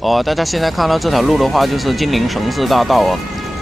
哦，大家现在看到这条路的话，就是金陵城市大道哦。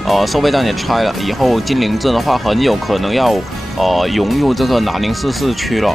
呃，收费站也拆了，以后金陵镇的话，很有可能要呃融入这个南宁市市区了。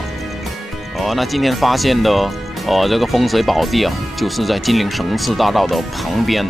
哦，那今天发现的呃这个风水宝地啊，就是在金陵城市大道的旁边。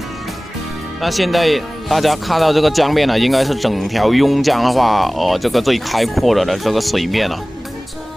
那现在大家看到这个江面呢，应该是整条邕江的话，呃，这个最开阔的的这个水面了。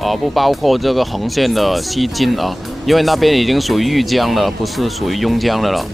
啊不包括这个横线的西津啊，因为那边已经属于豫江了，不是属于邕江的了。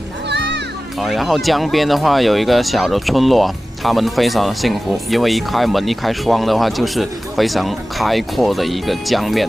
啊，然后江边的话有一个小的村落，他们非常的幸福，因为一开门一开窗的话，就是非常开阔的一个江面，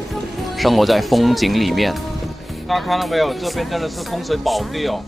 生活在风景里面。大家看到没有？这边真的是风水宝地哦，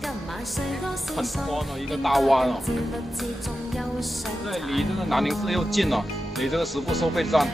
很宽的一个大湾哦。这离这个南宁市又近了，离这个十步收费站。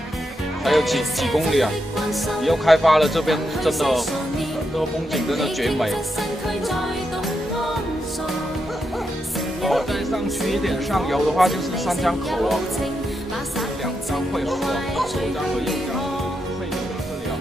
还有几几公里啊！以后开发了这边，真的这个风景真的绝美。哦，再上去一点上游的话，就是三江口了。两江汇合，左江和右江汇流到这里了。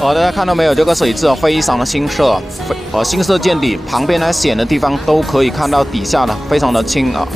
哦，大家看到没有？这个水质啊，非常的清澈，非呃新色见底，旁边呢险的地方都可以看到底下的，非常的清啊。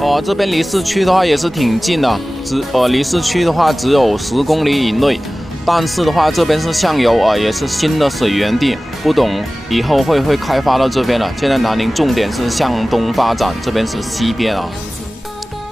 哦，这边离市区的话也是挺近的，只呃离市区的话只有十公里以内，但是的话这边是上游啊，也是新的水源地，不懂以后会会开发到这边了。现在南宁重点是向东发展，这边是西边啊。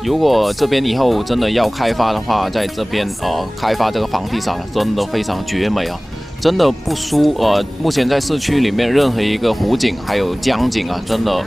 如果这边以后真的要开发的话，在这边呃开发这个房地产真的非常绝美啊，真的不输呃目前在市区里面任何一个湖景还有江景啊，真的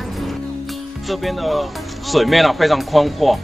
这边的。水面啊非常宽阔，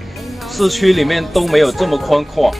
市区里面都没有这么宽阔。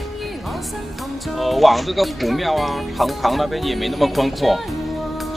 呃，往这个古庙啊、塘塘那边也没那么宽阔，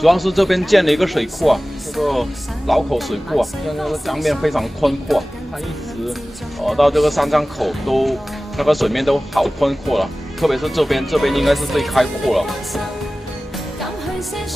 主要是这边建了一个水库啊，这个老口水库啊，现在这个江面非常宽阔，它一直呃到这个三江口都那个水面都好宽阔了，特别是这边，这边应该是最开阔了。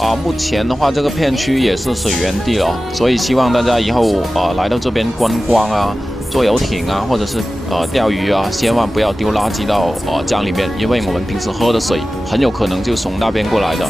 啊，目前的话，这个片区也是水源地了，所以希望大家以后啊来到这边观光啊，坐游艇啊，或者是呃钓鱼啊，千万不要丢垃圾到呃江里面，因为我们平时喝的水很有可能就从那边过来的。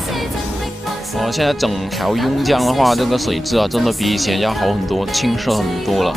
哦，现在整条邕江的话，这个水质啊，真的比以前要好很多，清澈很多了。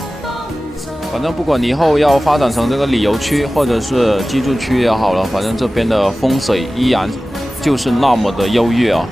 反正不管以后要发展成这个旅游区或者是居住区也好了，反正这边的风水依然就是那么的优越啊。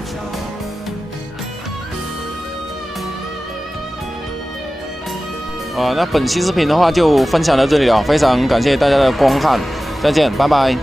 啊，那本期视频的话就分享到这里了，非常感谢大家的观看，再见，拜拜。